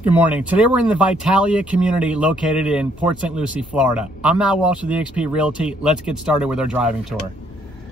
Good morning. Today we're in the Vitalia community located in Port St. Lucie, Florida. I'm Matt Walsh with eXp Realty. Let's get started with our driving tour.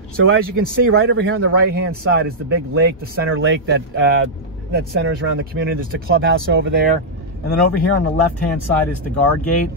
So as you can see right over here on the right hand side is the big lake, the center lake that, uh, that centers around the community. There's the clubhouse over there. And then over here on the left hand side is the guard gate.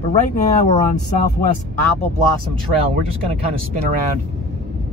But right now we're on Southwest Apple Blossom Trail. We're just gonna kind of spin around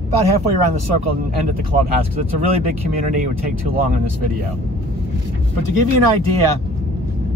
about halfway around the circle and end at the clubhouse because it's a really big community. It would take too long in this video. But to give you an idea,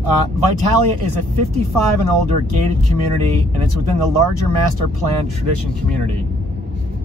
uh, Vitalia is a 55 and older gated community and it's within the larger master plan Tradition community.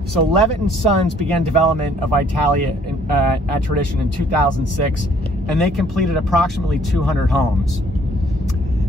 So Levitt and Sons began development of Vitalia in, uh, at Tradition in 2006 and they completed approximately 200 homes.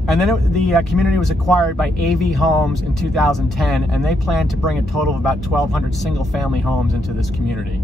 And then it, the uh, community was acquired by AV Homes in 2010 and they plan to bring a total of about 1,200 single family homes into this community.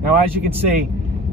Now as you can see,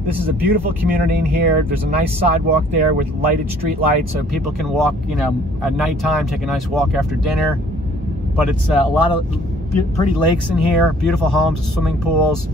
this is a beautiful community in here. There's a nice sidewalk there with lighted street lights so people can walk, you know, at nighttime, take a nice walk after dinner. But it's uh, a lot of pretty lakes in here, beautiful homes, swimming pools.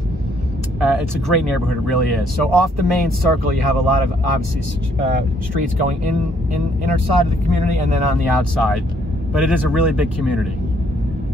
Uh, it's a great neighborhood, it really is. So off the main circle, you have a lot of obviously uh, streets going in, in inner side of the community and then on the outside. But it is a really big community.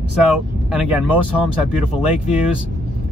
So, and again, most homes have beautiful lake views.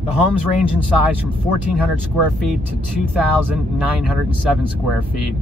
The homes range in size from 1,400 square feet to 2,907 square feet.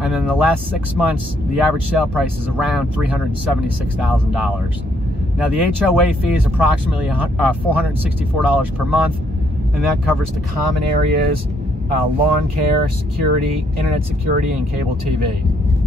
And in the last six months, the average sale price is around $376,000. Now the HOA fee is approximately uh, $464 per month, and that covers the common areas, uh, lawn care, security, internet security, and cable TV.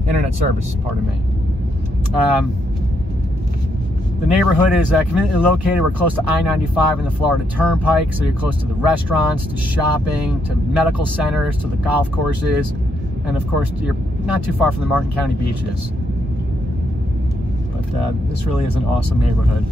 Internet service, pardon me. Um, the neighborhood is uh, conveniently located. We're close to I-95 and the Florida Turnpike, so you're close to the restaurants, to shopping, to medical centers, to the golf courses, and of course, you're not too far from the Martin County beaches. But uh, this really is an awesome neighborhood.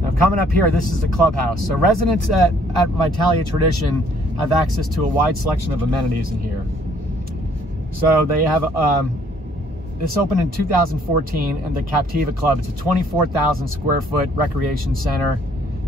Now coming up here, this is the clubhouse. So residents at, at Vitalia Tradition have access to a wide selection of amenities in here. So they have um, this opened in 2014 in the Captiva Club. It's a 24,000 square foot recreation center.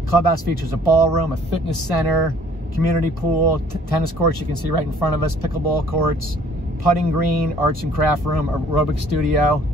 Clubhouse features a ballroom, a fitness center, community pool, tennis courts you can see right in front of us, pickleball courts, putting green, arts and craft room, aerobic studio.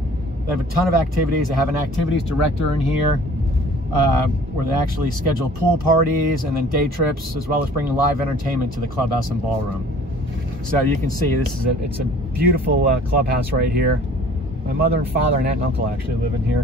They have a ton of activities. They have an activities director in here uh, where they actually schedule pool parties and then day trips as well as bringing live entertainment to the clubhouse and ballroom. So you can see this is a, it's a beautiful uh, clubhouse right here. My mother and father and aunt and uncle actually live in here.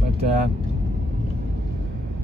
But uh,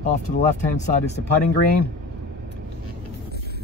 off to the left-hand side is the putting green.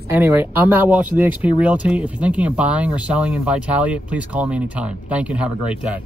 Anyway, I'm Matt Walsh of the eXp Realty. If you're thinking of buying or selling in Vitalia, please call me anytime. Thank you and have a great day.